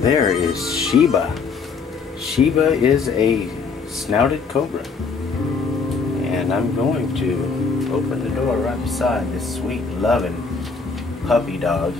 There is Sheba. Sheba is a snouted cobra. And I'm going to open the door right beside this sweet, loving puppy dog.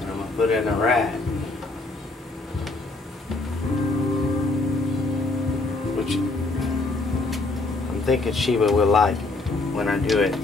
And I'm going to put in a rat. Which I'm thinking Sheba will like when I do it.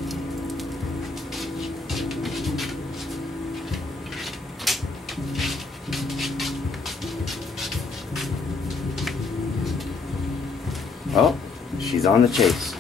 She's on the chase.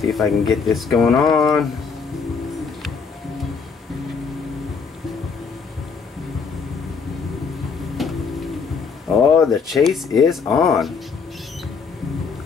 See if I can get this going on. Oh, the chase is on.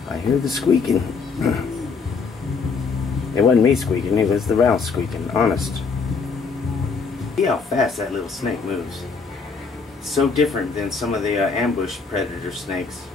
I hear the squeaking. it wasn't me squeaking, it was the round squeaking, honest. See how fast that little snake moves. so different than some of the uh, ambush predator snakes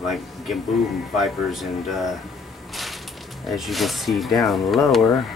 like Gaboon vipers and uh, as you can see down lower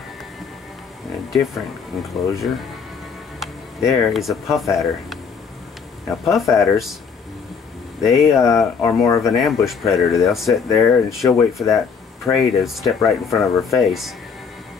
in a different enclosure there is a puff adder. Now puff adders they uh, are more of an ambush predator. They'll sit there and she'll wait for that prey to step right in front of her face.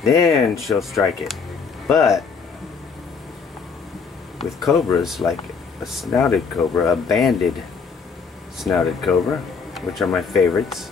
Then she'll strike it. But with cobras like a snouted cobra a banded snouted cobra which are my favorites,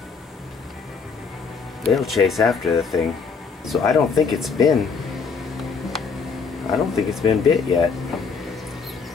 they'll chase after the thing. So I don't think it's been, I don't think it's been bit yet.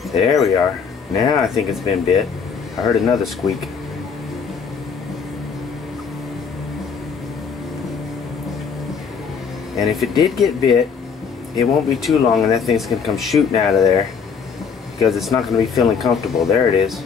There we are. Now I think it's been bit. I heard another squeak. And if it did get bit, it won't be too long and that thing's going to come shooting out of there because it's not going to be feeling comfortable. There it is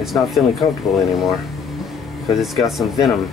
it's not feeling comfortable anymore because it's got some venom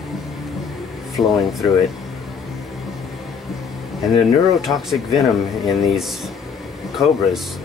flowing through it. And the neurotoxic venom in these cobras,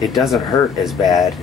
it doesn't hurt as bad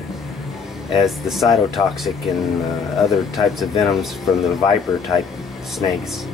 as the cytotoxic and uh, other types of venoms from the viper type snakes.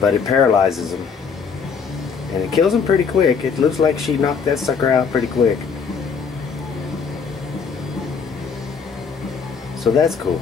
But it paralyzes them. And it kills them pretty quick. It looks like she knocked that sucker out pretty quick. So that's cool.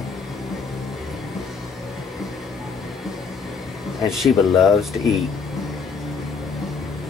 And Sheba loves to eat.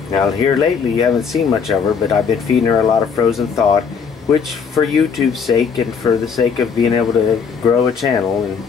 Now here lately you haven't seen much of her, but I've been feeding her a lot of frozen thawed, which for YouTube's sake and for the sake of being able to grow a channel and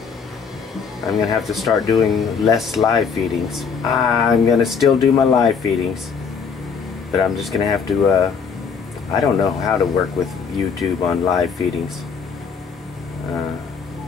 I'm gonna have to start doing less live feedings. I'm gonna still do my live feedings, but I'm just gonna have to. Uh, I don't know how to work with YouTube on live feedings. Uh,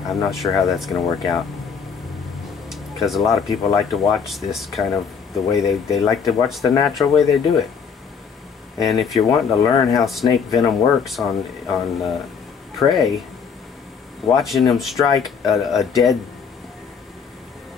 I'm not sure how that's going to work out. Because a lot of people like to watch this kind of the way they, they like to watch the natural way they do it. And if you're wanting to learn how snake venom works on on uh, prey watching them strike a, a dead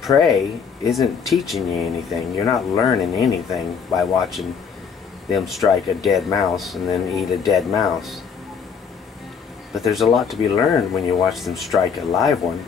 prey isn't teaching you anything. You're not learning anything by watching them strike a dead mouse and then eat a dead mouse but there's a lot to be learned when you watch them strike a live one.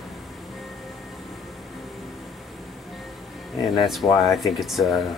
And that's why I think it's uh,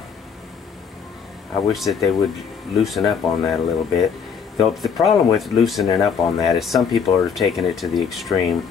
I wish that they would loosen up on that a little bit. Though the problem with loosening up on that is some people are taking it to the extreme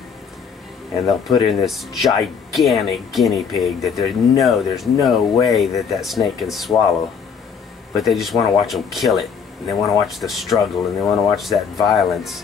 and they'll put in this gigantic guinea pig that there's no there's no way that that snake can swallow but they just want to watch them kill it and they want to watch the struggle and they want to watch that violence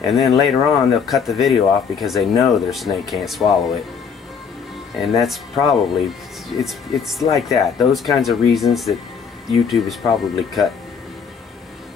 and then later on they'll cut the video off because they know their snake can't swallow it. And that's probably it's it's like that. Those kinds of reasons that YouTube is probably cut.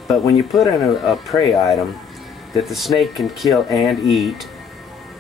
But when you put in a, a prey item that the snake can kill and eat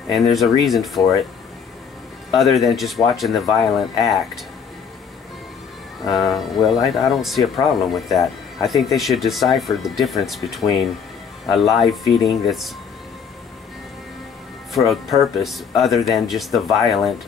and there's a reason for it other than just watching the violent act uh, well I, I don't see a problem with that. I think they should decipher the difference between a live feeding that's for a purpose other than just the violent.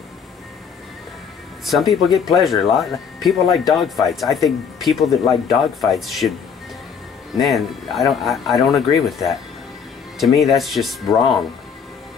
Some people get pleasure. A lot people like dog fights. I think people that like dog fights should. Man, I don't. I, I don't agree with that. To me, that's just wrong.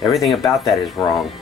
Everything about that is wrong.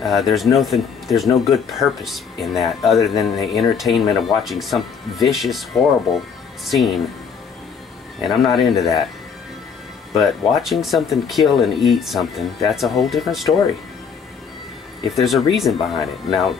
uh, there's nothing there's no good purpose in that other than the entertainment of watching some vicious horrible scene and i'm not into that. But watching something kill and eat something that's a whole different story. If there's a reason behind it. Now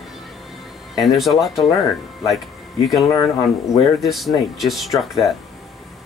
and there's a lot to learn. Like you can learn on where this snake just struck that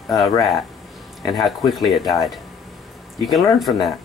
uh, rat and how quickly it died. You can learn from that.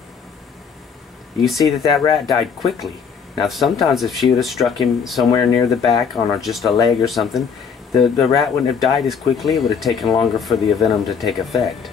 You see that that rat died quickly. Now sometimes if she would have struck him somewhere near the back on or just a leg or something the, the rat wouldn't have died as quickly it would have taken longer for the venom to take effect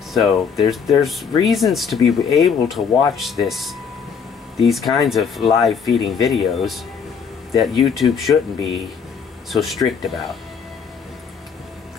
so there's there's reasons to be able to watch this these kinds of live feeding videos that YouTube shouldn't be so strict about.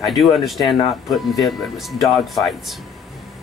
I do understand not putting dog fights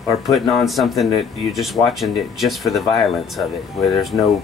or putting on something that you're just watching it just for the violence of it, where there's no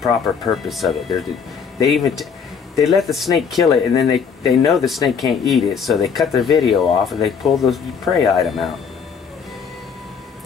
proper purpose of it. They're, they even they let the snake kill it, and then they they know the snake can't eat it, so they cut their video off and they pull the prey item out,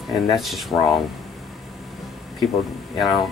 and that's just wrong. People, you know,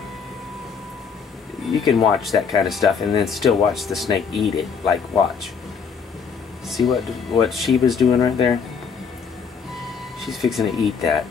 you can watch that kind of stuff and then still watch the snake eat it. Like, watch. See what what Sheba's doing right there? She's fixing to eat that.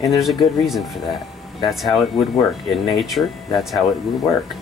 And there's a good reason for that. That's how it would work. In nature, that's how it would work.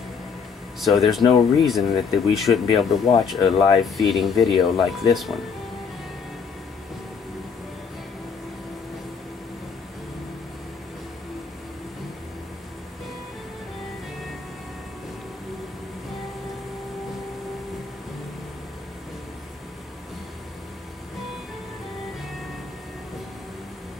So there's no reason that, that we shouldn't be able to watch a live feeding video like this one.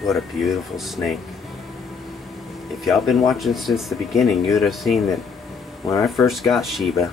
What a beautiful snake. If y'all been watching since the beginning, you'd have seen that when I first got Sheba,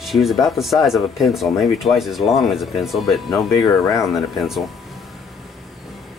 she was about the size of a pencil, maybe twice as long as a pencil, but no bigger around than a pencil.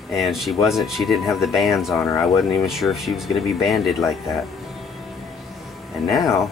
And she wasn't, she didn't have the bands on her. I wasn't even sure if she was going to be banded like that. And now,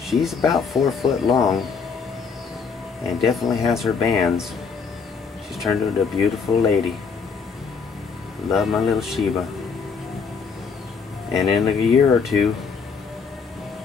she's about four foot long and definitely has her bands. She's turned into a beautiful lady. Love my little Sheba. And in a year or two,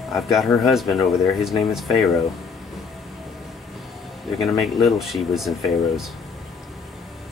I've got her husband over there. His name is Pharaoh. They're going to make little Shebas and Pharaohs.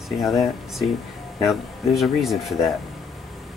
See how that? See? Now, there's a reason for that.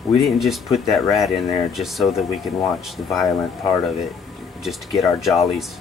We didn't just put that rat in there just so that we can watch the violent part of it, just to get our jollies.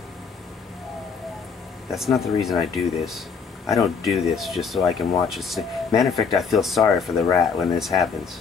That's not the reason I do this. I don't do this just so I can watch it. Matter of fact, I feel sorry for the rat when this happens.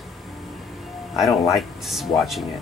I don't like watching it.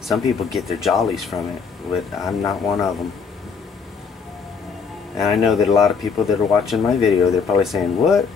Some people get their jollies from it, but I'm not one of them. And I know that a lot of people that are watching my video, they're probably saying, what?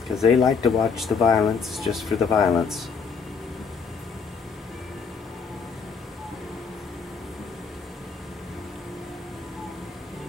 Because they like to watch the violence just for the violence.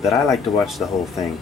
But I like to watch the whole thing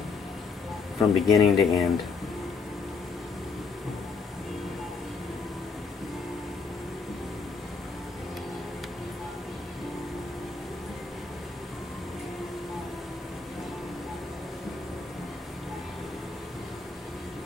from beginning to end.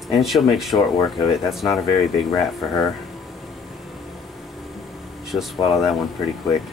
And she'll make short work of it. That's not a very big rat for her. She'll swallow that one pretty quick.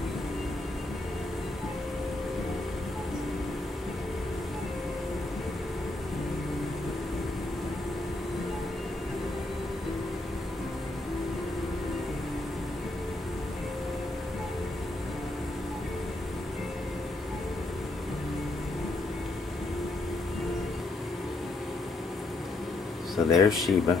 So there's Sheba,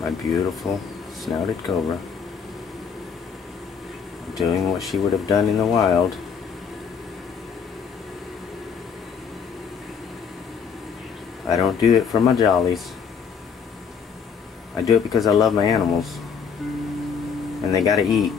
my beautiful snouted cobra, doing what she would have done in the wild. I don't do it for my jollies. I do it because I love my animals. And they gotta eat.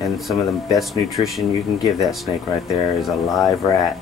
And some of the best nutrition you can give that snake right there is a live rat.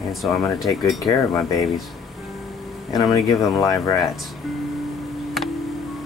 And so I'm gonna take good care of my babies. And I'm gonna give them live rats.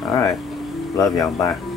Alright. Love y'all. Bye.